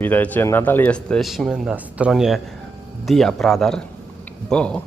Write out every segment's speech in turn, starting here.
Witajcie, nadal jesteśmy na stronie Diapradar, bo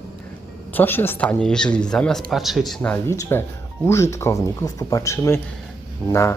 co się stanie, jeżeli zamiast patrzeć na liczbę użytkowników, popatrzymy na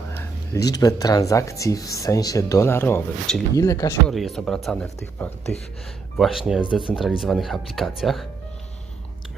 liczbę transakcji w sensie dolarowym, czyli ile kasiory jest obracane w tych, tych właśnie zdecentralizowanych aplikacjach.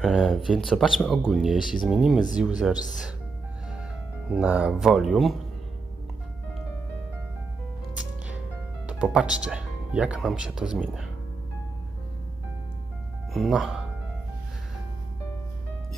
E, Więc zobaczmy ogólnie, jeśli zmienimy z users na volume, popatrzcie, jak nam się to zmienia. No.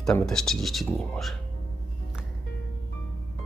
I damy też 30 dni może.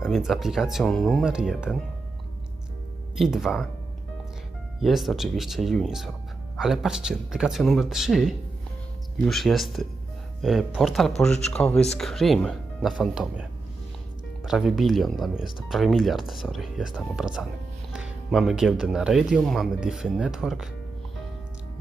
A więc aplikacją numer 1 i 2 jest oczywiście Uniswap. Ale patrzcie, aplikacją numer 3 już jest e, portal pożyczkowy Scream na Fantomie. Prawie bilion tam jest, prawie miliard, sorry, jest tam obracany. Mamy giełdę na Radium, mamy DeFi Network.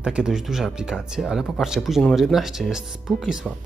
Takie dość duże aplikacje, ale popatrzcie, później numer 11 jest Spooky Swap.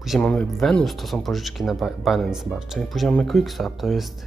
Później mamy Venus, to są pożyczki na Binance Smart Chain. Później mamy QuickSwap, to jest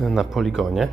na Poligonie.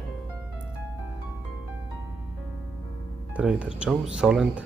Trader Joe, Solent.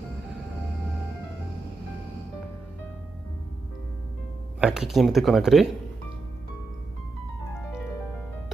A jak klikniemy tylko na gry,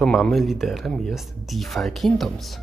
to mamy liderem jest DeFi Kingdoms.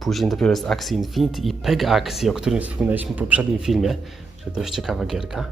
Później dopiero jest Axie Infinity i Peg Axie, o którym wspominaliśmy w poprzednim filmie, że dość ciekawa gierka.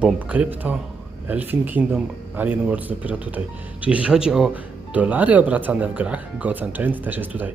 Bomb Crypto, Elfin Kingdom, Alien Worlds dopiero tutaj. Czyli jeśli chodzi o dolary obracane w grach, Gods Unchained też jest tutaj.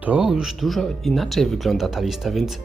To już dużo inaczej wygląda ta lista, więc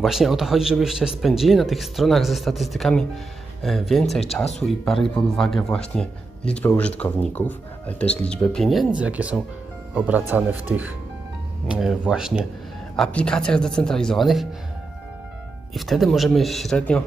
właśnie o to chodzi, żebyście spędzili na tych stronach ze statystykami e, więcej czasu i brali pod uwagę właśnie liczbę użytkowników, ale też liczbę pieniędzy, jakie są obracane w tych e, właśnie aplikacjach zdecentralizowanych i wtedy możemy średnio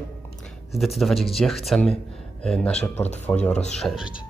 zdecydować, gdzie chcemy e, nasze portfolio rozszerzyć.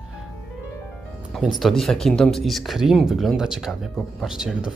Więc to DeFi Kingdoms i Scream wygląda ciekawie, bo popatrzcie, jak do,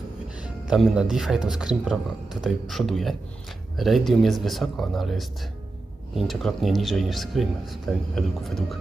damy na DeFi, to Scream tutaj przoduje. Radium jest wysoko, no ale jest pięciokrotnie niżej niż Scream według, według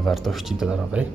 wartości dolarowej.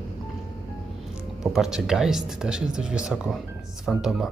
Poparcie Geist też jest dość wysoko z Fantoma.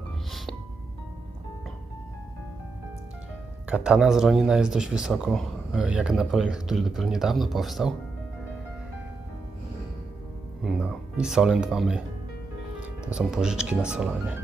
Katana z Ronina jest dość wysoko, e, jak na projekt, który dopiero niedawno powstał. No i Solent mamy, to są pożyczki na Solanie.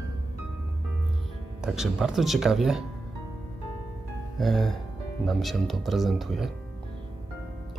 Także bardzo ciekawie e, nam się to prezentuje.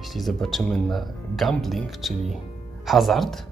Jeśli zobaczymy na gambling, czyli hazard,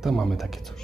to mamy takie coś.